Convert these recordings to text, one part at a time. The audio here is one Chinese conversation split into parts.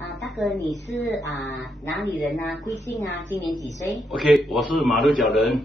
啊，大哥，你是啊哪里人啊？贵姓啊？今年几岁？OK，我是马六甲人，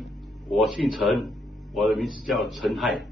我姓陈，我的名字叫陈泰，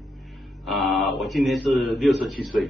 啊，我今年是六十七岁，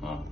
啊，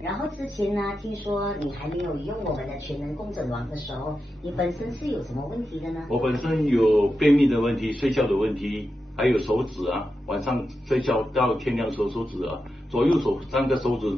然后之前呢，听说你还没有用我们的全能共诊王的时候，你本身是有什么问题的呢？我本身有便秘的问题、睡觉的问题，还有手指啊，晚上睡觉到天亮的时候手指啊，左右手三个手指，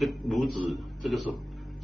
这个拇指这个手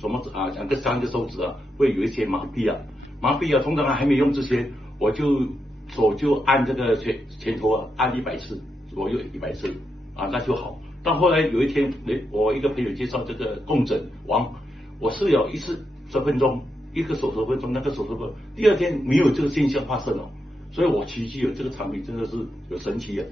什么啊，两个三个手指啊，会有一些麻痹啊，麻痹啊，通常还没用之前，我就手就按这个前前头啊，按一百次左右一百次啊，那就好。到后来有一天，诶，我一个朋友介绍这个共振王，我试了一次十分钟，一个手十分钟，那个手十分，第二天没有这个现象发生了，所以我奇迹有，这个产品真的是有神奇啊！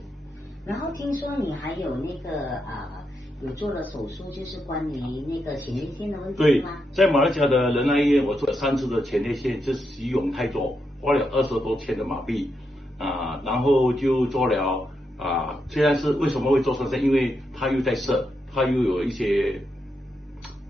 然后听说你还有那个啊，有做了手术，就是关于那个前列腺的问题对吗？，在马来西亚的仁爱医院，我做了三次的前列腺，就是洗涌太多，花了二十多千的马币啊，然后就做了啊，虽然是为什么会做手术，因为它又在射，它又有一些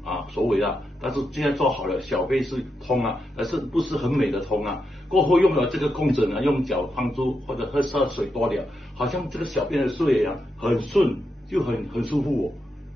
啊所谓的，但是现在做好了，小便是通啊，但是不是很美的通啊。过后用了这个共诊啊，用脚放住或者喝喝水多了，好像这个小便的水一样很顺，就很很舒服哦，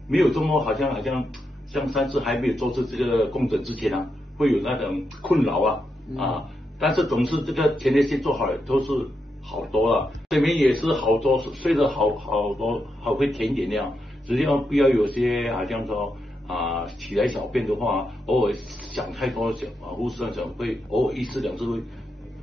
没有这么好像好像像上次还没有做出这个共诊之前啊，会有那种困扰啊啊，但是总是这个前列腺做好了都是好多了，睡眠也是好多，睡得好好多好会甜点那样，只要不要有些好像说。啊，起来小便的话，偶尔想太多，想啊，护士长会偶尔一次两次会，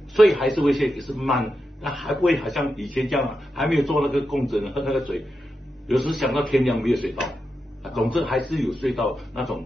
睡还是会睡，也是慢，那还不会好像以前这样啊，还没有做那个共振喝那个水，有时想到天亮没有睡到，啊，总之还是有睡到那种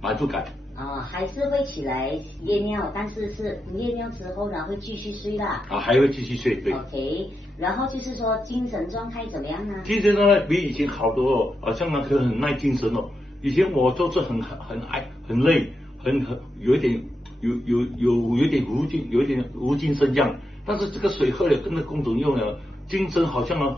满足感。啊，还是会起来夜尿，但是是夜尿之后呢，会继续睡啦。啊，还会继续睡，对。OK，然后就是说精神状态怎么样呢？精神状态比以前好多哦，好像呢可能很耐精神哦。以前我都是很很很爱很累，很很有一点有有有有一点无精有一点无精神这样。但是这个水喝了跟那公主用了，精神好像呢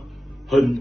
很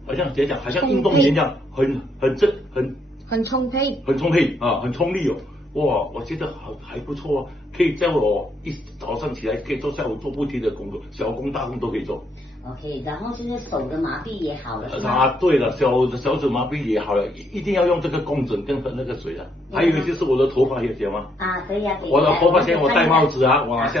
好像怎样讲，好像运动员一样，很很正很很充沛。很充沛啊，很充力哦。哇，我觉得好还不错哦，可以在我一早上起来可以做下午做不停的工作，小工大工都可以做。OK，然后现在手的麻痹也好了，啊，对了，小小指麻痹也好了，一一定要用这个共枕跟喝那个水的。还有就是我的头发也行吗？啊，可以啊，可以啊。我的头发现在我戴帽子啊，我我拿下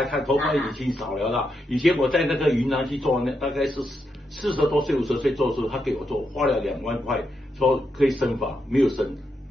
来看，头发已经少了啦。以前我在那个云南去做，那大概是四十多岁、五十岁做的时候，他给我做，花了两万块，说可以生发，没有生，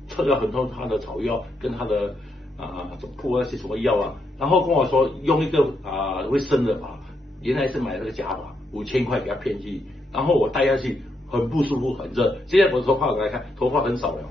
吃了很多他的草药跟他的啊铺那些什么药啊，然后跟我说用一个啊会生的法，原来是买那个假发，五千块给他骗去，然后我戴下去很不舒服，很热。现在我的头发来看，头发很少了。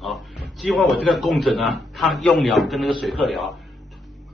啊，计划我这个共枕啊，他用了跟那个水喝了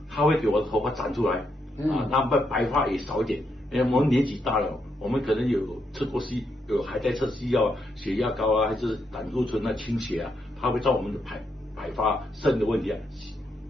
他，会给我的头发长出来，啊，那么白发也少一点。因为我们年纪大了，我们可能有吃过西，有还在吃西药，血压高啊，还是胆固醇啊、倾斜啊，它会造我们的排排发肾的问题啊。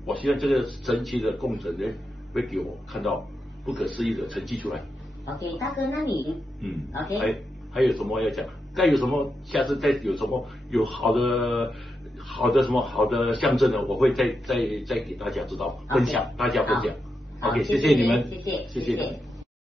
我希望这个神奇的共振呢，会给我看到不可思议的成绩出来。OK，大哥，那你嗯 OK 还还有什么要讲？再有什么下次再有什么有好的好的什么好的象征呢？我会再再再给大家知道分享大家分享。OK，谢谢谢你们，谢谢谢谢谢谢。